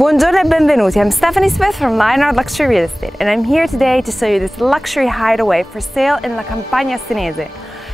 Buongiorno and benvenuti. I'm Stefanie Smith from Lionard Luxury Real Estate and I'm here today to show you this luxury hideaway for sale in La Campagna Senese.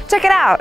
Check it out!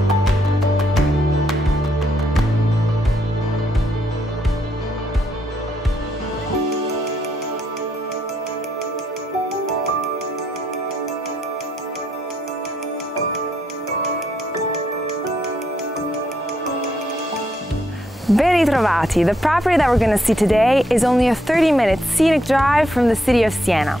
Ben ritrovati! The property that we're going to see today is only a 30 minute scenic drive from the city of Siena.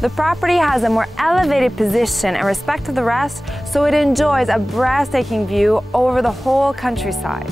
The property has a more elevated position in respect to the rest, so it enjoys a breathtaking view over the whole countryside.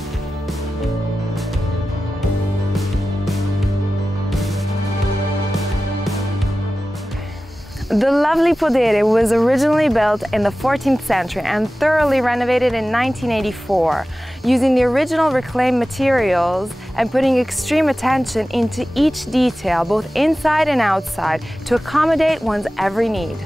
The lovely Podere was originally built in the 14th century and thoroughly renovated in 1984, using the original reclaimed materials and putting extreme attention into each detail, both inside and outside, to accommodate one's every need.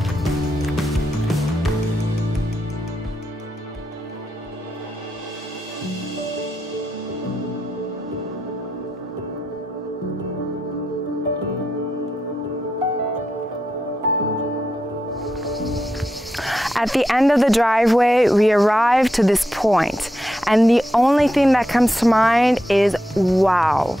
At the end of the driveway, we arrive to this point, and the only thing that comes to mind is wow.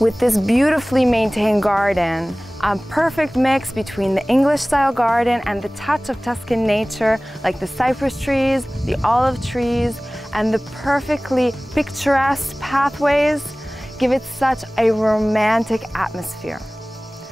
With this beautifully maintained garden, a perfect mix between the English style garden and the touch of Tuscan nature, like the cypress trees, the olive trees, and the perfectly picturesque pathways give it such a romantic atmosphere.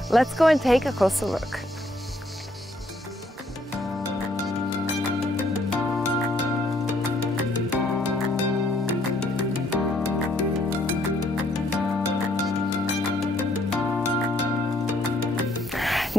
Let's go and take a closer look.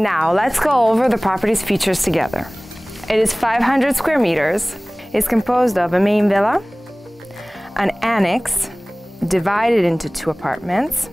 Now let's go over the property's features together. It is 500 square meters, is composed of a main villa, an annex divided into two apartments,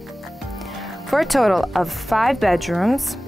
for a total of five bedrooms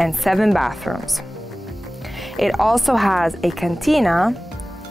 and seven bathrooms. It also has a cantina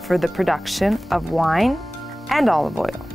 for the production of wine and olive oil.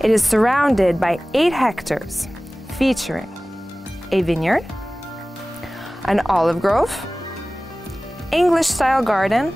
It is surrounded by eight hectares, featuring a vineyard, an olive grove, English style garden,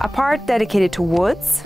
a part dedicated to woods,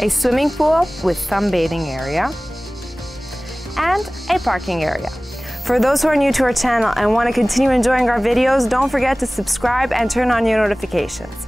a swimming pool with sunbathing area, and a parking area. For those who are new to our channel and want to continue enjoying our videos, don't forget to subscribe and turn on your notifications.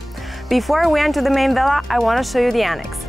Before we enter the main villa, I want to show you the annex.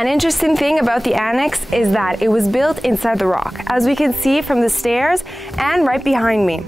An interesting thing about the annex is that it was built inside the rock, as we can see from the stairs and right behind me.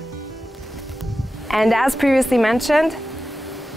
And as previously mentioned,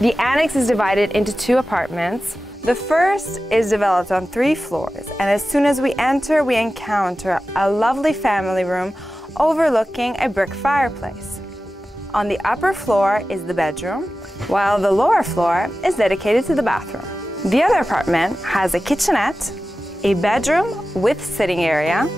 the annex is divided into two apartments. The first is developed on three floors, and as soon as we enter, we encounter a lovely family room overlooking a brick fireplace. On the upper floor is the bedroom, while the lower floor is dedicated to the bathroom. The other apartment has a kitchenette, a bedroom with sitting area,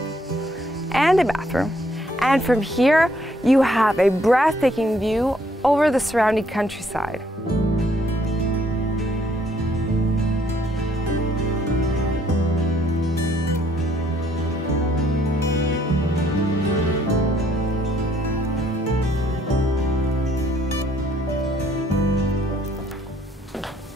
and a bathroom. And from here, you have a breathtaking view over the surrounding countryside.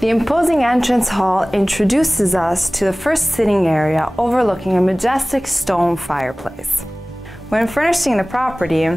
The imposing entrance hall introduces us to the first sitting area overlooking a majestic stone fireplace. When furnishing the property,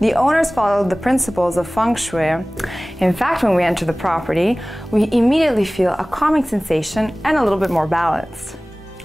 the owners followed the principles of feng shui. In fact, when we enter the property, we immediately feel a calming sensation and a little bit more balanced.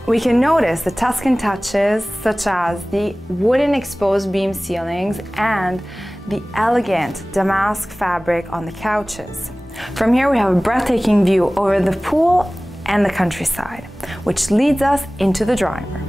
We can notice the Tuscan touches such as the wooden exposed beam ceilings and the elegant damask fabric on the couches. From here we have a breathtaking view over the pool and the countryside, which leads us into the drawing room.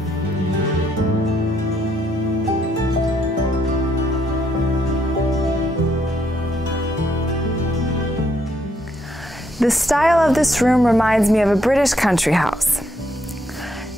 The style of this room reminds me of a British country house.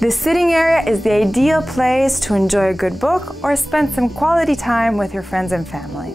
The sitting area is the ideal place to enjoy a good book or spend some quality time with your friends and family.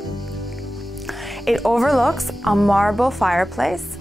It overlooks a marble fireplace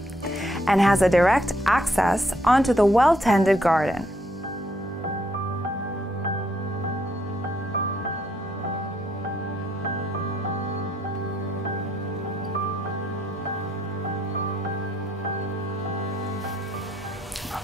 and has a direct access onto the well-tended garden.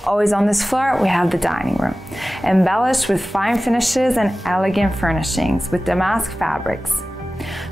Always on this floor, we have the dining room, embellished with fine finishes and elegant furnishings with damask fabrics.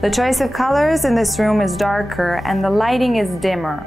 The choice of colors in this room is darker and the lighting is dimmer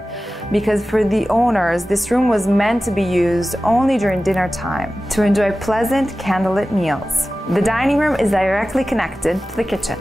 because for the owners, this room was meant to be used only during dinner time to enjoy pleasant candlelit meals. The dining room is directly connected to the kitchen.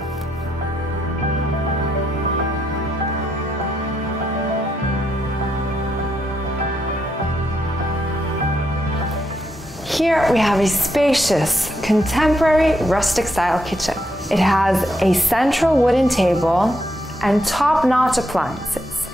Here we have a spacious, contemporary, rustic style kitchen. It has a central wooden table and top-notch appliances.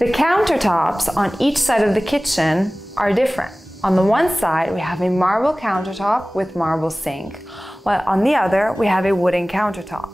The countertops on each side of the kitchen are different. On the one side, we have a marble countertop with marble sink, while on the other, we have a wooden countertop.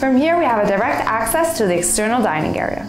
From here, we have a direct access to the external dining area.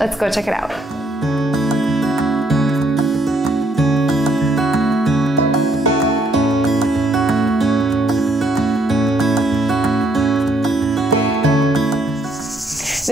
Let's go check it out.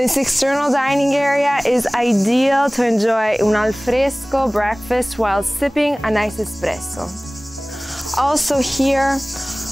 This external dining area is ideal to enjoy un alfresco breakfast while sipping a nice espresso. Also here,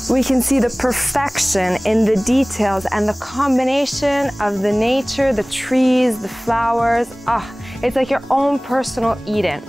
we can see the perfection in the details and the combination of the nature, the trees, the flowers. Ah, it's like your own personal Eden.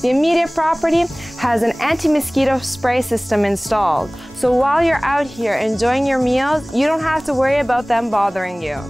The immediate property has an anti-mosquito spray system installed. So while you're out here enjoying your meals, you don't have to worry about them bothering you.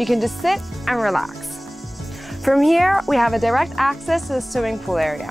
You can just sit and relax. From here, we have a direct access to the swimming pool area.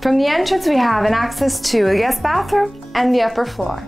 From the entrance, we have an access to the guest bathroom and the upper floor.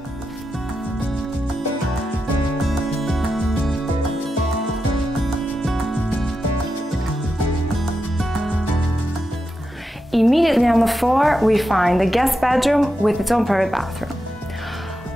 Immediately on the floor, we find the guest bedroom with its own private bathroom.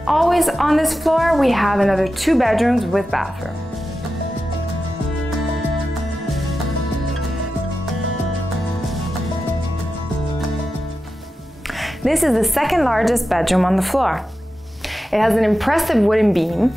Always on this floor, we have another two bedrooms with bathroom. This is the second largest bedroom on the floor. It has an impressive wooden beam,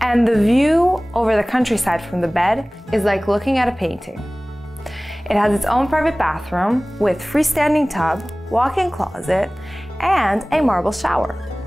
and the view over the countryside from the bed is like looking at a painting. It has its own private bathroom with freestanding tub, walk-in closet, and a marble shower.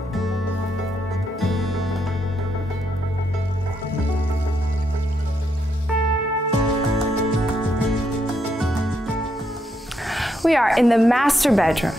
We are in the master bedroom.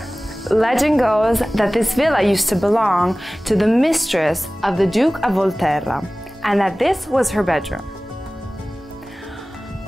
Legend goes that this villa used to belong to the mistress of the Duke of Volterra and that this was her bedroom.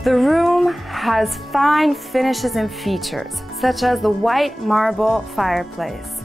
The room has fine finishes and features, such as the white marble fireplace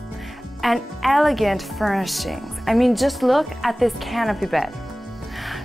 and elegant furnishings. I mean, just look at this canopy bed.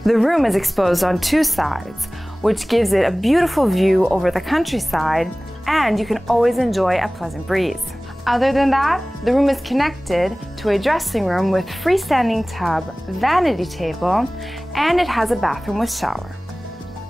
The room is exposed on two sides, which gives it a beautiful view over the countryside and you can always enjoy a pleasant breeze. Other than that, the room is connected to a dressing room with freestanding tub, vanity table, and it has a bathroom with shower.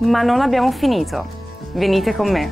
Ma non abbiamo finito. Venite con me.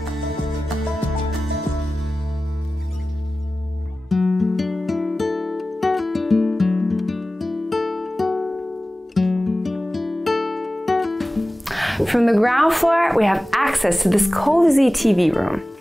From the ground floor, we have access to this cozy TV room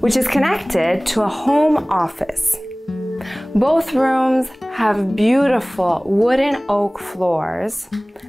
which is connected to a home office. Both rooms have beautiful wooden oak floors.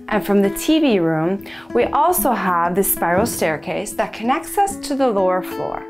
And from the TV room, we also have this spiral staircase that connects us to the lower floor.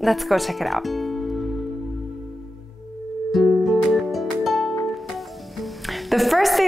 Let's go check it out.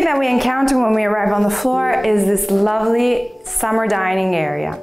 Thing that we encounter when we arrive on the floor is this lovely summer dining area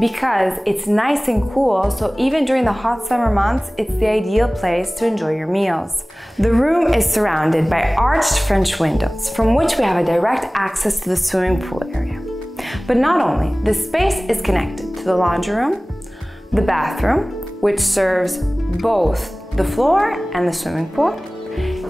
because it's nice and cool, so even during the hot summer months, it's the ideal place to enjoy your meals. The room is surrounded by arched French windows, from which we have a direct access to the swimming pool area. But not only, the space is connected to the laundry room, the bathroom, which serves both the floor and the swimming pool,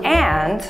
and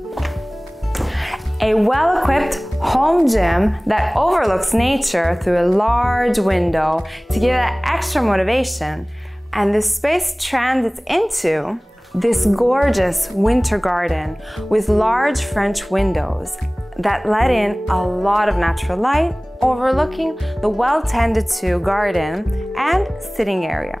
a well-equipped home gym that overlooks nature through a large window to give that extra motivation. And this space transits into this gorgeous winter garden with large French windows that let in a lot of natural light overlooking the well tended to garden and sitting area.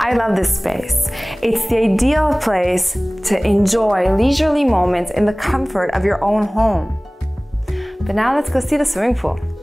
I love this space. It's the ideal place to enjoy leisurely moments in the comfort of your own home. But now let's go see the swimming pool.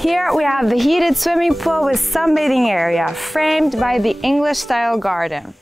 Here we have the heated swimming pool with sunbathing area framed by the English style garden.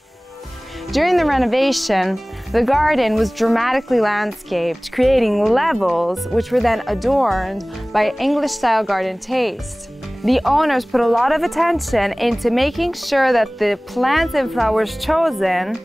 During the renovation, the garden was dramatically landscaped, creating levels which were then adorned by English style garden taste. The owners put a lot of attention into making sure that the plants and flowers chosen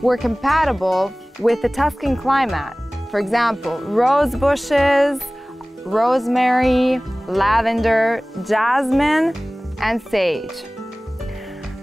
were compatible with the Tuscan climate. For example, rose bushes, rosemary, lavender, jasmine, and sage.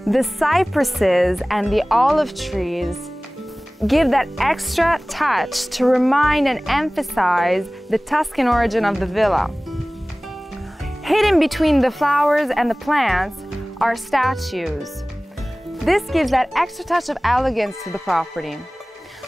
The cypresses and the olive trees give that extra touch to remind and emphasize the Tuscan origin of the villa. Hidden between the flowers and the plants are statues. This gives that extra touch of elegance to the property.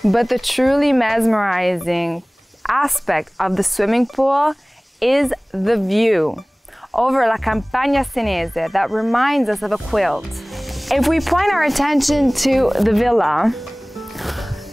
But the truly mesmerizing aspect of the swimming pool is the view over La Campagna Senese that reminds us of a quilt. If we point our attention to the villa,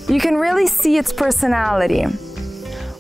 you can really see its personality.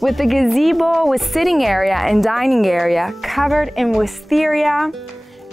With the gazebo with sitting area and dining area covered in wisteria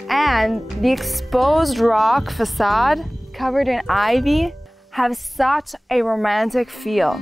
and the exposed rock facade covered in ivy have such a romantic feel.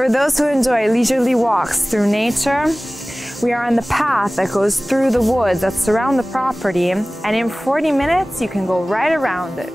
For those who enjoy leisurely walks through nature, we are on the path that goes through the woods that surround the property and in 40 minutes you can go right around it.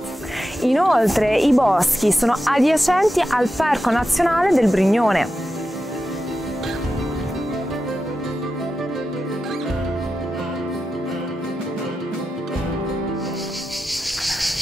Inoltre i boschi sono adiacenti al Parco Nazionale del Berignone.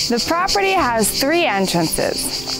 The property has three entrances.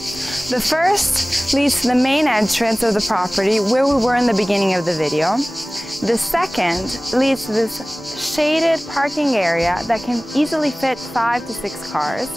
The first leads to the main entrance of the property where we were in the beginning of the video. The second leads to this shaded parking area that can easily fit five to six cars.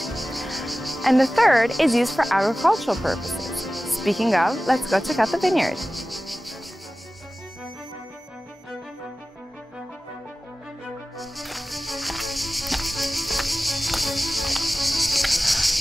And the third is used for agricultural purposes. Speaking of, let's go check out the vineyard.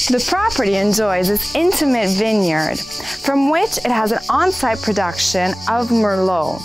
The property enjoys its intimate vineyard from which it has an on-site production of Merlot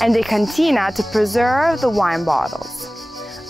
and a cantina to preserve the wine bottles.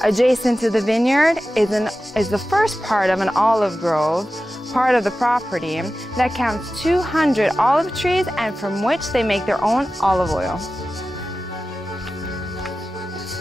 Adjacent to the vineyard is, an, is the first part of an olive grove, part of the property, that counts 200 olive trees and from which they make their own olive oil.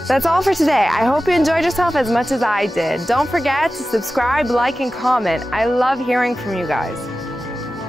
That's all for today. I hope you enjoyed yourself as much as I did. Don't forget to subscribe, like, and comment. I love hearing from you guys.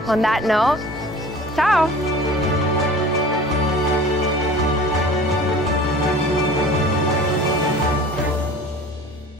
On that note, ciao!